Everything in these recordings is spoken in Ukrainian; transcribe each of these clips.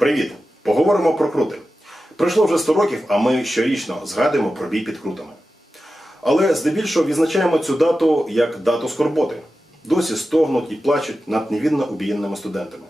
Привіт! Поговоримо про крути. Пройшло вже 100 років, а ми щорічно згадуємо про бій під крутами. Але здебільшого відзначаємо цю дату як дату скорботи. Досі стогнуть і плачуть над невінно убієнними студентами.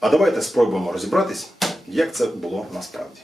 А давайте спробуємо розібратись, як це було насправді.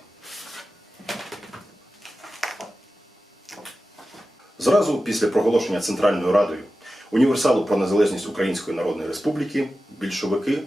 Зразу після проголошення Центральною Радою універсалу про незалежність Української Народної Республіки більшовики,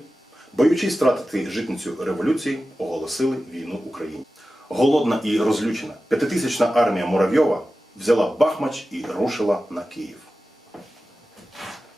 боючись втратити житницю революції, оголосили війну Україні. Голодна і розлючена п'ятитисячна армія Муравйова взяла Бахмач і рушила на Київ.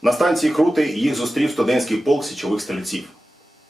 На станції Крути їх зустрів студентський полк січових стрільців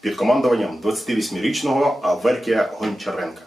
під командуванням 28-річного Аверкія Гончаренка.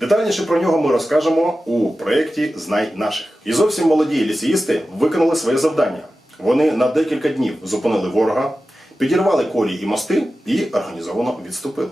Детальніше про нього ми розкажемо у проєкті Знай наших. І зовсім молоді ліцеїсти виконали своє завдання. Вони на декілька днів зупинили ворога, підірвали колії і мости і організовано відступили.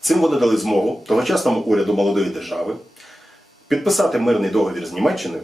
Цим вони дали змогу тогочасному уряду молодої держави підписати мирний договір з Німеччиною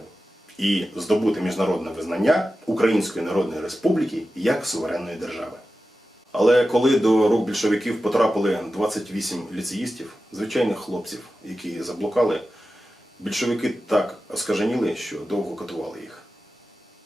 і здобути міжнародне визнання Української Народної Республіки як суверенної держави. Але коли до рук більшовиків потрапили 28 ліцеїстів, звичайних хлопців, які заблукали, більшовики так оскаженіли, що довго катували їх.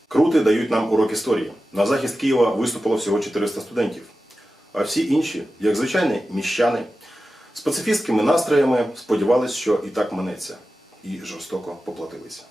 Крути дають нам урок історії. На захист Києва виступило всього 400 студентів, а всі інші, як звичайні міщани, з пацифістськими настроями сподівались, що і так минеться, і жорстоко поплатилися.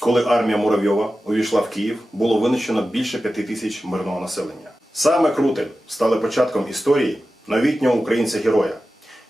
Коли армія Муравйова увійшла в Київ, було винищено більше п'яти тисяч мирного населення. Саме крути стали початком історії новітнього українця-героя,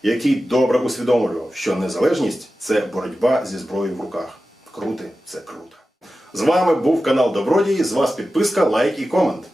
який добре усвідомлював, що незалежність це боротьба зі зброєю в руках. Крути це круто. З вами був канал Добродії. З вас підписка, лайк і комент.